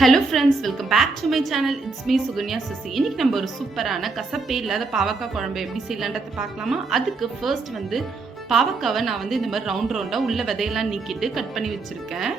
Hello friends welcome back to my channel it's me Sukanya Sasi இன்னைக்கு நம்ம ஒரு சூப்பரான கசப்பே இல்லாத பாவக்காய் குழம்பு எப்படி செய்யலான்றத பார்க்கலாமா? அதுக்கு ஃபர்ஸ்ட் வந்து பாவக்காவை நான் வந்து இந்த மாதிரி ரவுண்ட் ரவுண்டாக உள்ள விதையெல்லாம் நீக்கிட்டு கட் பண்ணி வச்சுருக்கேன்.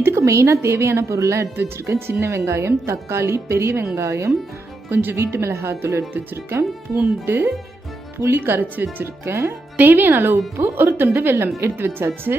இதுக்கு மெயினாக தேவையான பொருள்லாம் எடுத்து வச்சுருக்கேன். சின்ன வெங்காயம் தக்காளி பெரிய வெங்காயம் கொஞ்சம் வீட்டு மிளகாத்தூள் எடுத்து வச்சுருக்கேன். பூண்டு புளி கரைச்சி வச்சுருக்கேன். தேவையான அளவு உப்பு ஒரு துண்டு வெல்லம் எடுத்து வச்சாச்சு.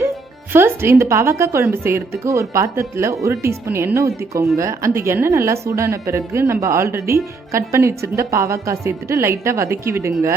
ஃபர்ஸ்ட் இந்த பாவக்காய் குழம்பு செய்கிறதுக்கு ஒரு பாத்திரத்தில் ஒரு டீஸ்பூன் எண்ணெய் ஊற்றிக்கோங்க அந்த எண்ணெய் நல்லா சூடான பிறகு நம்ம ஆல்ரெடி கட் பண்ணி வச்சுருந்த பாவக்காய் சேர்த்துட்டு லைட்டாக வதக்கி விடுங்க.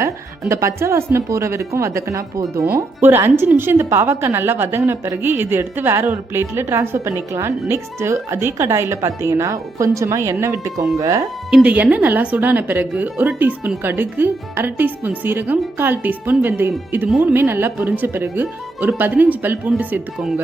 அந்த பச்சை வாசனை போகிற வரைக்கும் வதக்கினா போதும். ஒரு அஞ்சு நிமிஷம் இந்த பாவக்காய் நல்லா வதங்கின பிறகு இது எடுத்து வேற ஒரு பிளேட்டில் ட்ரான்ஸ்ஃபர் பண்ணிக்கலாம். நெக்ஸ்ட்டு அதே கடாயில் பார்த்தீங்கன்னா கொஞ்சமாக எண்ணெய் விட்டுக்கோங்க. இந்த எண்ணெய் நல்லா சூடான பிறகு ஒரு டீஸ்பூன் கடுகு அரை டீஸ்பூன் சீரகம் கால் டீஸ்பூன் வெந்தயம். இது மூணுமே நல்லா பொரிஞ்ச பிறகு ஒரு பதினஞ்சு பல் பூண்டு சேர்த்துக்கோங்க.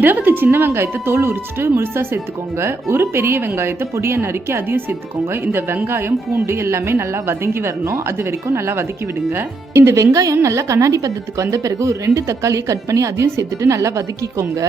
இருபது சின்ன வெங்காயத்தை தோல் உரிச்சிட்டு முழுசா சேர்த்துக்கோங்க. ஒரு பெரிய வெங்காயத்தை பொடியை நறுக்கி அதையும் சேர்த்துக்கோங்க. இந்த வெங்காயம் பூண்டு எல்லாமே நல்லா வதங்கி வரணும். அது வரைக்கும் நல்லா வதக்கி விடுங்க. இந்த வெங்காயம் நல்லா கண்ணாடி பதத்துக்கு வந்த பிறகு ஒரு ரெண்டு தக்காளியை கட் பண்ணி அதையும் சேர்த்துட்டு நல்லா வதக்கிக்கோங்க.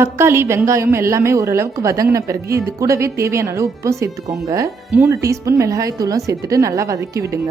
தக்காளி வெங்காயம் எல்லாமே ஓரளவுக்கு வதங்கின பிறகு இது கூடவே தேவையான அளவு உப்பும் சேர்த்துக்கோங்க. மூணு டீஸ்பூன் மிளகாய் தூளும் சேர்த்துட்டு நல்லா வதக்கி விடுங்க.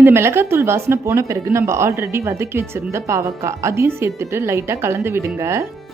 இந்த மிளகாய் தூள் வாசனை போன பிறகு நம்ம ஆல்ரெடி வதக்கி வச்சிருந்த பாவக்காய் அதையும் சேர்த்துட்டு லைட்டாக கலந்து விடுங்க.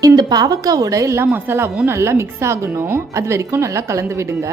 இந்த பாவக்காவோட எல்லா மசாலாவும் நல்லா மிக்ஸ் ஆகணும். அது வரைக்கும் நல்லா கலந்து விடுங்க.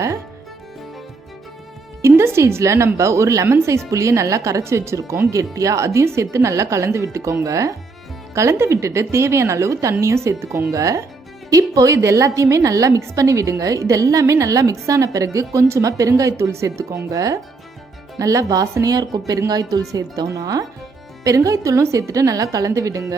இந்த ஸ்டேஜில் நம்ம ஒரு லெமன் சைஸ் புளியை நல்லா கரைச்சி வச்சுருக்கோம். கெட்டியாக அதையும் சேர்த்து நல்லா கலந்து விட்டுக்கோங்க. கலந்து விட்டுட்டு தேவையான அளவு தண்ணியும் சேர்த்துக்கோங்க. இப்போ இது எல்லாத்தையுமே நல்லா மிக்ஸ் பண்ணி விடுங்க. இது எல்லாமே நல்லா மிக்ஸ் ஆன பிறகு கொஞ்சமாக பெருங்காயத்தூள் சேர்த்துக்கோங்க. நல்லா வாசனையாக இருக்கும் பெருங்காயத்தூள் சேர்த்தோம்னா. பெருங்காயத்தூளும் சேர்த்துட்டு நல்லா கலந்து விடுங்க.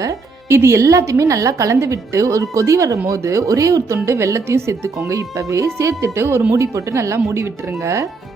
இது எல்லாத்தையுமே நல்லா கலந்து விட்டு ஒரு கொதி வரும் போது ஒரே ஒரு துண்டு வெள்ளத்தையும் சேர்த்துக்கோங்க. இப்பவே சேர்த்துட்டு ஒரு மூடி போட்டு நல்லா மூடி விட்டுருங்க.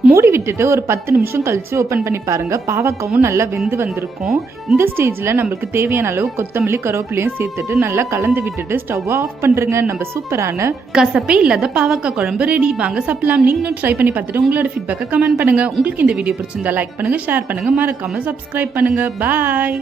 மூடி விட்டுட்டு ஒரு பத்து நிமிஷம் கழிச்சு ஓப்பன் பண்ணி பாருங்க. பாவக்காவும் நல்லா வெந்து வந்திருக்கும். இந்த ஸ்டேஜில் நம்மளுக்கு தேவையான அளவு கொத்தமல்லி கருவேப்பிலையும் சேர்த்துட்டு நல்லா கலந்து விட்டுட்டு ஸ்டவ் ஆஃப் பண்ணுறங்க நம்ம சூப்பரான கசப்பே இல்லாத பாவக்காய் குழம்பு ரெடி வாங்க சாப்பிடலாம். நீங்களும் ட்ரை பண்ணி பார்த்துட்டு உங்களோட ஃபீட்பேக்கை கமெண்ட் பண்ணுங்க. உங்களுக்கு இந்த வீடியோ பிடிச்சிருந்தா லைக் பண்ணுங்க ஷேர் பண்ணுங்க. மறக்காம சப்ஸ்கிரைப் பண்ணுங்க. பாய்